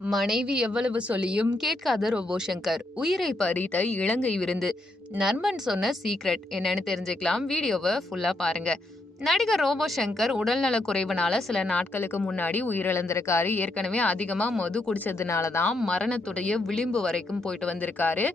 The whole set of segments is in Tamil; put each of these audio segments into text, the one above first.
மனைவி எவ்வளவு சொல்லியும் கேட்காத ரோபோ சங்கர் உயிரை பறித்த இலங்கை விருந்து. நண்பன் சொன்ன சீக்ரெட் என்னன்னு தெரிஞ்சுக்கலாம். வீடியோவை ஃபுல்லா பாருங்க. நடிகர் ரோபோ சங்கர் உடல்நல குறைவுனால சில நாட்களுக்கு முன்னாடி உயிரிழந்திருக்காரு. ஏற்கனவே அதிகமா மது குடிச்சதுனால தான் மரணத்துடைய விளிம்பு வரைக்கும் போயிட்டு வந்திருக்காரு.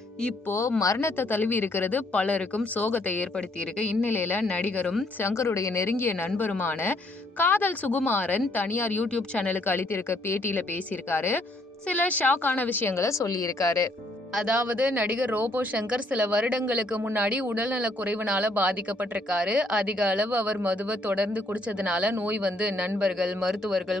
இப்போ மரணத்தை தழுவி இருக்கிறது பலருக்கும் சோகத்தை ஏற்படுத்தி இருக்கு இந்நிலையில நடிகரும் சங்கருடைய நெருங்கிய நண்பருமான காதல் சுகுமாரன் தனியார் யூடியூப் சேனலுக்கு அளித்திருக்க பேட்டியில பேசியிருக்காரு. சில ஷாக்கான விஷயங்களை சொல்லியிருக்காரு. அதாவது நடிகர் ரோபோ சங்கர் சில வருடங்களுக்கு முன்னாடி உடல்நல குறைவுனால பாதிக்கப்பட்டிருக்காரு. அதிக அளவு அவர் மதுவை தொடர்ந்து குடிச்சதுனால நோய் வந்து நண்பர்கள் மருத்துவர்கள்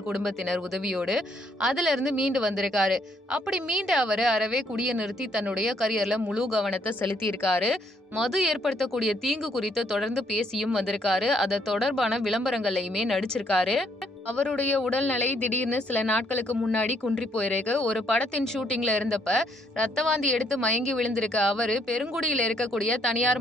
குடும்பத்தினர் உதவியோடு அதுல இருந்து மீண்டு வந்திருக்காரு. அப்படி மீண்டு அவர் அறவே குடிய நிறுத்தி தன்னுடைய கரியர்ல முழு கவனத்தை செலுத்தியிருக்காரு. மது ஏற்படுத்தக்கூடிய தீங்கு குறித்து தொடர்ந்து பேசியும் வந்திருக்காரு. அதை தொடர்பான விளம்பரங்கள்லையுமே நடிச்சிருக்காரு. அவருடைய உடல்நிலை திடீர்னு சில நாட்களுக்கு முன்னாடி குன்றி போயிருக்கு. ஒரு படத்தின் ஷூட்டிங்ல இருந்தப்ப ரத்த வாந்தி எடுத்து மயங்கி விழுந்திருக்க அவரு பெருங்குடியில் இருக்கக்கூடிய தனியார்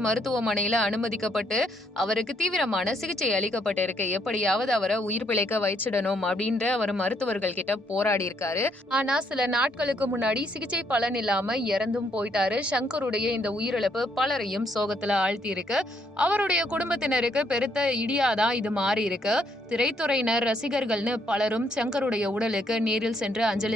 மருத்துவமனையில அனுமதிக்கப்பட்டு அவருக்கு தீவிரமான சிகிச்சை அளிக்கப்பட்டிருக்கு. எப்படியாவது அவரை உயிர் பிழைக்க வைச்சிடணும் அப்படின்ற அவர் மருத்துவர்கள் கிட்ட போராடி இருக்காரு. ஆனா சில நாட்களுக்கு முன்னாடி சிகிச்சை பலன் இல்லாம இறந்தும் போயிட்டாரு. சங்கருடைய இந்த உயிரிழப்பு பலரையும் சோகத்துல ஆழ்த்தி இருக்கு அவருடைய குடும்பத்தினருக்கு பெருத்த இடியாதான் இது மாறி இருக்கு திரைத்துறையினர் ரசிகர்கள்னு பலரும் சங்கருடைய உடலுக்கு நேரில் சென்று அஞ்சலி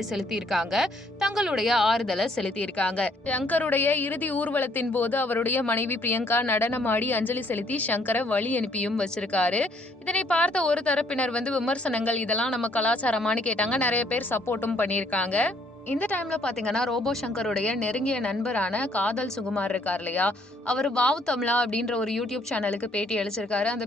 செலுத்தியிருக்காங்க. தங்களுடைய ஆறுதலை செலுத்தியிருக்காங்க. சங்கருடைய இறுதி ஊர்வலத்தின் போது அவருடைய மனைவி பிரியங்கா நடனமாடி அஞ்சலி செலுத்தி சங்கரை வழி அனுப்பியும் வச்சிருக்காரு. இதனை பார்த்த ஒரு தரப்பினர் வந்து விமர்சனங்கள் இதெல்லாம் நம்ம கலாச்சாரமானு கேட்டாங்க. நிறைய பேர் சப்போர்ட்டும் பண்ணியிருக்காங்க. இந்த டைம்ல பாத்தீங்கன்னா ரோபோ சங்கருடைய நெருங்கிய நண்பரான காதல் சுகுமார் இருக்கார் இல்லையா? அவர் வாவு தமிழா அப்படின்ற ஒரு யூடியூப் சேனலுக்கு பேட்டி அளிச்சிருக்காரு. அந்த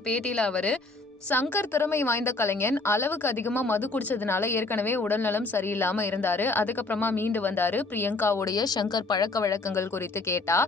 பேட்டியில அவரு சங்கர் திறமை வாய்ந்த கலைஞன். அளவுக்கு அதிகமா மது குடிச்சதுனால ஏற்கனவே உடல்நலம் சரியில்லாம இருந்தாரு. அதுக்கப்புறமா மீண்டு வந்தாரு. பிரியங்காவுடைய சங்கர் பழக்க வழக்கங்கள் குறித்து கேட்டா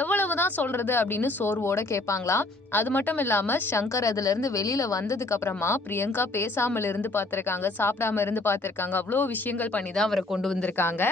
எவ்வளவுதான் சொல்றது? அப்படின்னு சோர்வோட கேட்பாங்களாம் அது மட்டும் இல்லாம சங்கர் அதுல இருந்து வெளியில வந்ததுக்கு அப்புறமா பிரியங்கா பேசாமல் இருந்து பார்த்திருக்காங்க சாப்பிடாம இருந்து பார்த்திருக்காங்க அவ்வளோ விஷயங்கள் பண்ணி தான் அவரை கொண்டு வந்திருக்காங்க.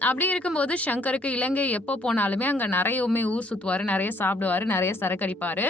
அப்படி இருக்கும்போது சங்கருக்கு இலங்கை எப்போ போனாலுமே அங்கே நிறையவுமே ஊர் சுற்றுவார் நிறைய சாப்பிடுவார். நிறைய சரக்கடிப்பார்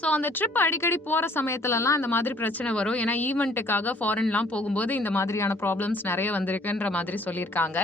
ஸோ அந்த ட்ரிப் அடிக்கடி போகிற சமயத்துலலாம் இந்த மாதிரி பிரச்சனை வரும். ஏன்னா ஈவெண்ட்டுக்காக ஃபாரின்லாம் போகும்போது இந்த மாதிரியான ப்ராப்ளம்ஸ் நிறைய வந்திருக்குன்ற மாதிரி சொல்லியிருக்காங்க.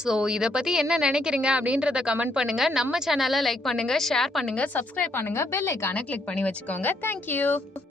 ஸோ இதை பற்றி என்ன நினைக்கிறீங்க அப்படின்றத கமெண்ட் பண்ணுங்கள் நம்ம சேனலை லைக் பண்ணுங்கள் ஷேர் பண்ணுங்கள் சப்ஸ்கிரைப் பண்ணுங்கள் பெல் ஐக்கானை கிளிக் பண்ணி வச்சுக்கோங்க. தேங்க்யூ